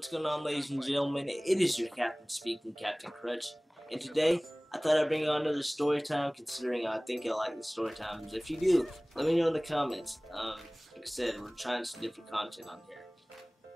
What's going on, ladies and gentlemen? It is your captain speaking, Captain Crutch. And today, I thought I'd bring you on another story time, considering I think you'll like the story times. If you do, let me know in the comments. Um, like I said, we're trying some different content on here.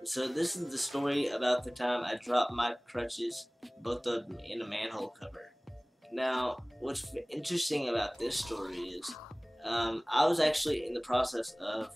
So this is the story about the time I dropped my crutches, both of them in a manhole cover. Now, what's interesting about this story is, um, I was actually in the process of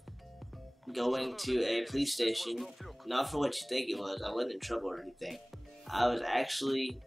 going to a police station, not for what you think it was, I wasn't in trouble or anything. I was actually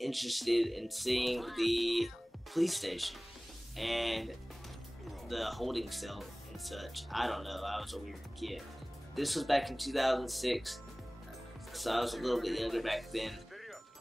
interested in seeing the police station and the holding cell and such. I don't know, I was a weird kid. This was back in 2006, so I was a little bit younger back then.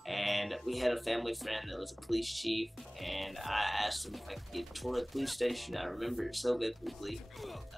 And we had a family friend that was a police chief, and I asked him if I could get a tour of the police station. I remember it so vividly,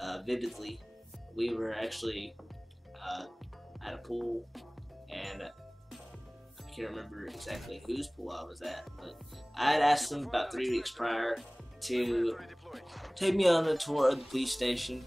uh, vividly we were actually uh, at a pool, and I can't remember exactly whose pool I was at, but I had asked him about three weeks prior to take me on a tour of the police station,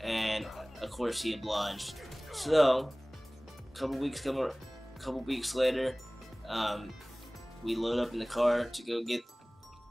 and of course he obliged. So, a couple weeks come, a couple weeks later, um, we load up in the car to go get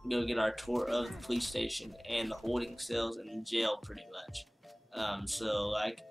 go get our tour of the police station and the holding cells and jail, pretty much. Um, so like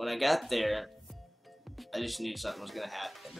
when I got there, I just knew something was gonna happen.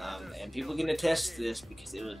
Um, and people can attest to this because it was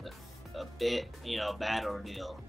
a, a bit, you know, a bad ordeal.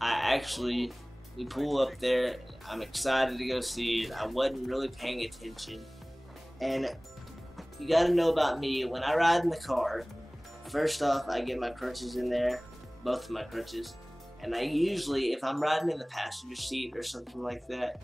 I actually, we pull up there. I'm excited to go see it. I wasn't really paying attention, and you got to know about me. When I ride in the car, first off, I get my crutches in there, both of my crutches, and I usually, if I'm riding in the passenger seat or something like that,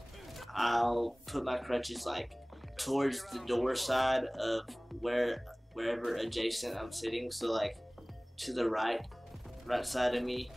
I'll put my crutches like towards the door side of where wherever adjacent I'm sitting. So like to the right, right side of me,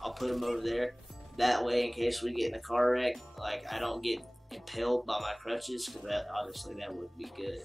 I'll put them over there. That way, in case we get in a car wreck, like I don't get impaled by my crutches, because that obviously that would be good.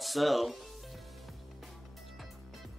So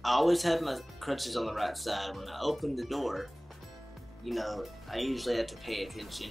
I always have my crutches on the right side. When I open the door, you know, I usually have to pay attention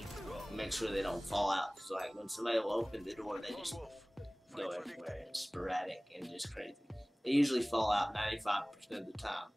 make sure they don't fall out. Because like when somebody will open the door, they just go everywhere. It's sporadic and just crazy. They usually fall out 95% of the time.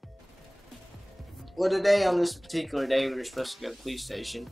Well, today on this particular day, we were supposed to go to the police station.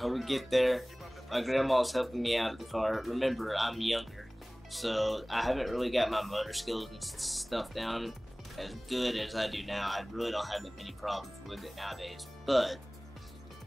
I would get there. My grandma was helping me out of the car. Remember, I'm younger, so I haven't really got my motor skills and stuff down as good as I do now. I really don't have that many problems with it nowadays. But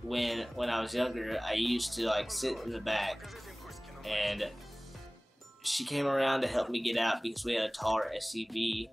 when when I was younger, I used to like sit in the back, and she came around to help me get out because we had a taller SUV,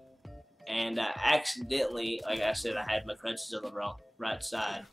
and I accidentally, like I said, I had my crutches on the wrong right side.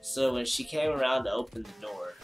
So when she came around to open the door,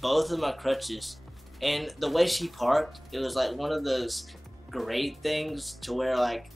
both of my crutches, and the way she parked, it was like one of those great things to where like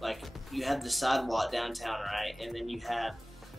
like you have the sidewalk downtown, right? And then you have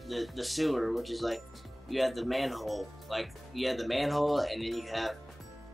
the the sewer, which is like you have the manhole, like you have the manhole, and then you have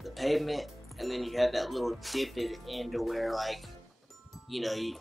the pavement, and then you have that little dip it into where like you know you,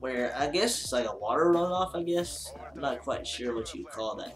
where I guess it's like a water runoff. I guess I'm not quite sure what you call that.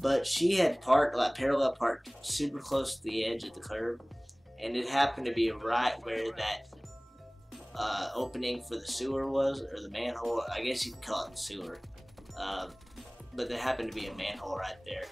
But she had parked like parallel parked super close to the edge of the curb, and it happened to be right where that uh, opening for the sewer was, or the manhole. I guess you could call it the sewer. Um, but there happened to be a manhole right there.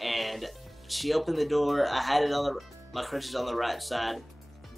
And she opened the door. I had it on the my crutches on the right side.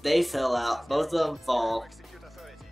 They fell out. Both of them fall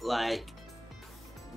like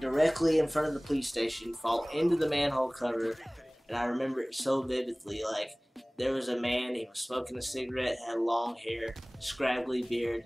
directly in front of the police station, fall into the manhole cover. And I remember it so vividly. Like there was a man. He was smoking a cigarette, had long hair, scraggly beard,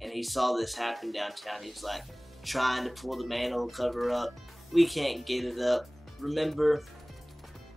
and he saw this happen downtown. He's like trying to pull the manhole cover up. We can't get it up. Remember,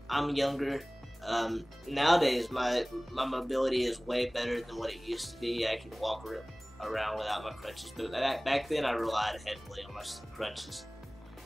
I'm younger. Um, nowadays, my my mobility is way better than what it used to be. I can walk around without my crutches, but back, back then I relied heavily on my crutches.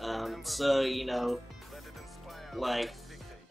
Um, so you know, like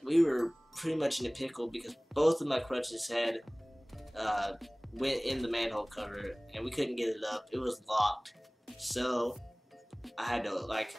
we were pretty much in a pickle because both of my crutches had uh, went in the manhole cover and we couldn't get it up. It was locked, so I had to like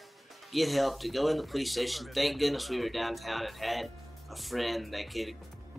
get help to go in the police station. Thank goodness we were downtown and had a friend that could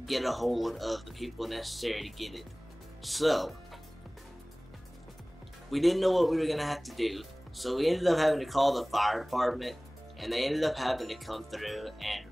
get a hold of the people necessary to get it. So, we didn't know what we were gonna have to do, so we ended up having to call the fire department, and they ended up having to come through and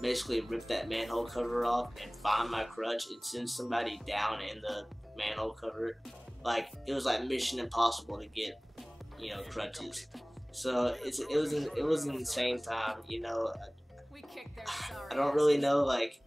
basically rip that manhole cover off and find my crutch and send somebody down in the manhole cover. Like it was like mission impossible to get, you know, crutches. So it's it was an, it was an insane time. You know, I don't really know. Like,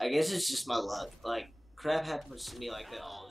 I guess it's just my luck. Like crap happens to me like that all the time.